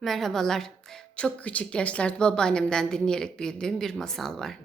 Merhabalar. Çok küçük yaşlarda babaannemden dinleyerek büyüdüğüm bir masal var.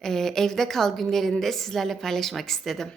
Ee, evde kal günlerinde sizlerle paylaşmak istedim.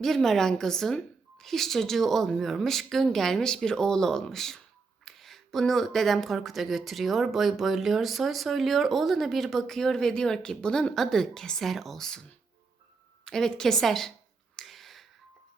Bir marangozun hiç çocuğu olmuyormuş, gün gelmiş bir oğlu olmuş. Bunu dedem Korkut'a götürüyor, boy boyluyor, soy soyluyor, oğluna bir bakıyor ve diyor ki bunun adı Keser olsun. Evet Keser.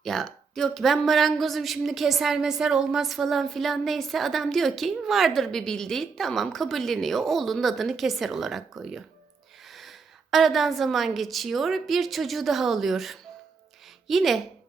Ya diyor ki ben marangozum şimdi keser meser olmaz falan filan neyse adam diyor ki vardır bir bildiği tamam kabulleniyor oğlunun adını keser olarak koyuyor. Aradan zaman geçiyor bir çocuğu daha alıyor. Yine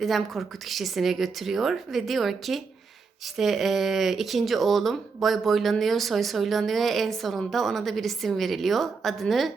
dedem Korkut kişisine götürüyor ve diyor ki işte eee, ikinci oğlum boy boylanıyor soy soylanıyor en sonunda ona da bir isim veriliyor adını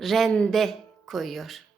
Rende koyuyor.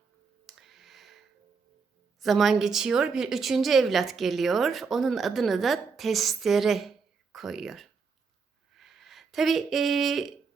Zaman geçiyor, bir üçüncü evlat geliyor. Onun adını da Testere koyuyor. Tabii e,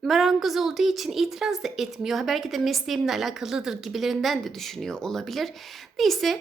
marangoz olduğu için itiraz da etmiyor. Belki de mesleğimle alakalıdır gibilerinden de düşünüyor olabilir. Neyse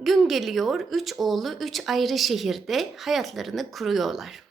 gün geliyor, üç oğlu üç ayrı şehirde hayatlarını kuruyorlar.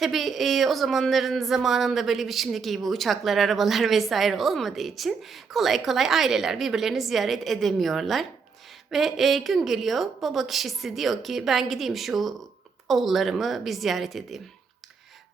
Tabii e, o zamanların zamanında böyle bir şimdiki gibi uçaklar, arabalar vesaire olmadığı için kolay kolay aileler birbirlerini ziyaret edemiyorlar. Ve e, gün geliyor baba kişisi diyor ki ben gideyim şu oğullarımı bir ziyaret edeyim.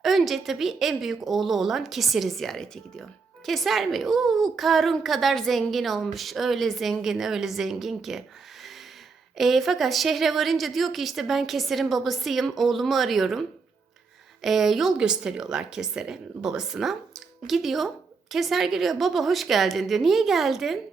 Önce tabii en büyük oğlu olan Kesir'i ziyarete gidiyor. Keser mi? Uuu Karun kadar zengin olmuş. Öyle zengin, öyle zengin ki. E, fakat şehre varınca diyor ki işte ben Keser'in babasıyım, oğlumu arıyorum. E, yol gösteriyorlar Keser'e, babasına. Gidiyor, Keser geliyor, baba hoş geldin diyor. Niye geldin?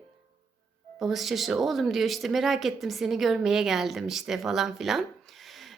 Babası şaşırıyor. Oğlum diyor işte merak ettim seni görmeye geldim işte falan filan.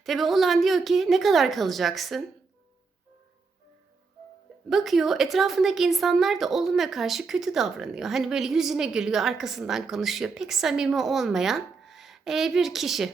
Tabi oğlan diyor ki ne kadar kalacaksın? Bakıyor etrafındaki insanlar da oğluna karşı kötü davranıyor. Hani böyle yüzüne gülüyor arkasından konuşuyor. Pek samimi olmayan e, bir kişi.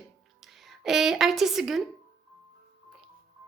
E, ertesi gün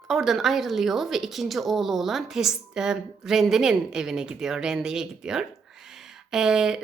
oradan ayrılıyor ve ikinci oğlu olan test, e, Rende'nin evine gidiyor. Rende'ye gidiyor. E,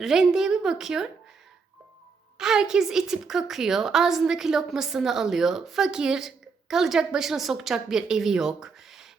Rende'ye bir bakıyor. Herkes itip kakıyor. Ağzındaki lokmasını alıyor. Fakir, kalacak başına sokacak bir evi yok.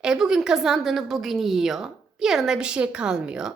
E, bugün kazandığını bugün yiyor. Yarına bir şey kalmıyor.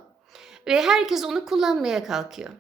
Ve herkes onu kullanmaya kalkıyor.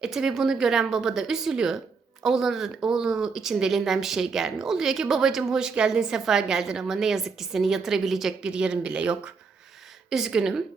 E tabi bunu gören baba da üzülüyor. Oğluna, oğlu için de elinden bir şey gelmiyor. Oluyor ki babacığım hoş geldin, sefa geldin ama ne yazık ki seni yatırabilecek bir yerin bile yok. Üzgünüm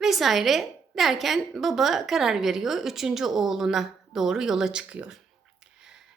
vesaire derken baba karar veriyor. Üçüncü oğluna doğru yola çıkıyor.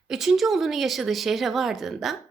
Üçüncü oğlunun yaşadığı şehre vardığında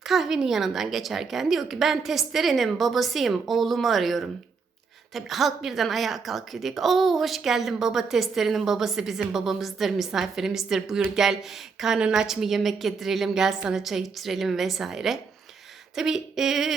kahvenin yanından geçerken diyor ki ben testerenin babasıyım oğlumu arıyorum. Tabi halk birden ayağa kalkıyor diyor ki Oo hoş geldin baba testerenin babası bizim babamızdır misafirimizdir buyur gel karnın aç mı yemek yedirelim gel sana çay içirelim vesaire. Tabi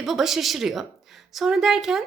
baba şaşırıyor. Sonra derken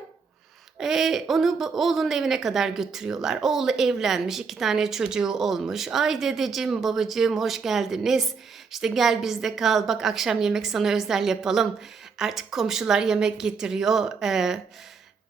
ee, onu oğlunun evine kadar götürüyorlar. Oğlu evlenmiş, iki tane çocuğu olmuş. Ay dedeciğim, babacığım hoş geldiniz. İşte gel bizde kal, bak akşam yemek sana özel yapalım. Artık komşular yemek getiriyor. Ee,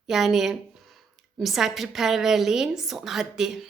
yani misafirperverliğin son haddi.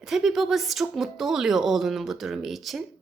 E, tabii babası çok mutlu oluyor oğlunun bu durumu için.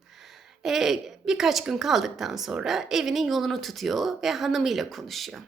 Ee, birkaç gün kaldıktan sonra evinin yolunu tutuyor ve hanımıyla konuşuyor.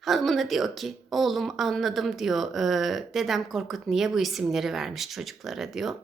Hanımına diyor ki oğlum anladım diyor "Ee, dedem Korkut niye bu isimleri vermiş çocuklara diyor.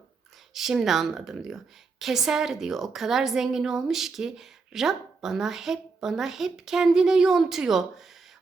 Şimdi anladım diyor. Keser diyor o kadar zengin olmuş ki Rab bana hep bana hep kendine yontuyor.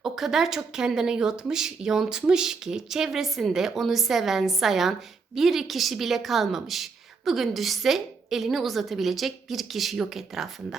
O kadar çok kendine yotmuş, yontmuş ki çevresinde onu seven, sayan bir kişi bile kalmamış. Bugün düşse elini uzatabilecek bir kişi yok etrafında.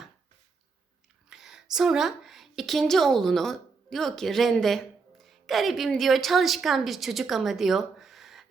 Sonra ikinci oğlunu diyor ki Rende. Garibim diyor çalışkan bir çocuk ama diyor.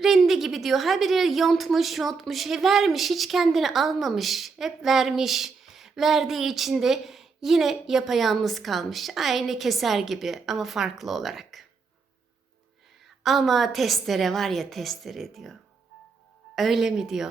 Rende gibi diyor her biri yontmuş yontmuş vermiş hiç kendini almamış. Hep vermiş. Verdiği için de yine yapayalnız kalmış. Aynı keser gibi ama farklı olarak. Ama testere var ya testere diyor. Öyle mi diyor.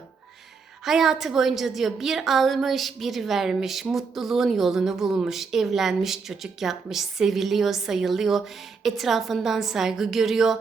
Hayatı boyunca diyor bir almış bir vermiş, mutluluğun yolunu bulmuş, evlenmiş, çocuk yapmış, seviliyor, sayılıyor, etrafından saygı görüyor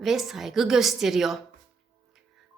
ve saygı gösteriyor.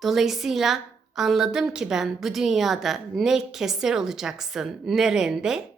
Dolayısıyla anladım ki ben bu dünyada ne keser olacaksın ne rende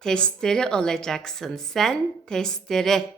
Testere olacaksın. Sen testere.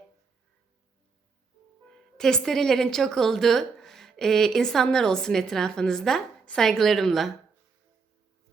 Testerelerin çok olduğu e, insanlar olsun etrafınızda. Saygılarımla.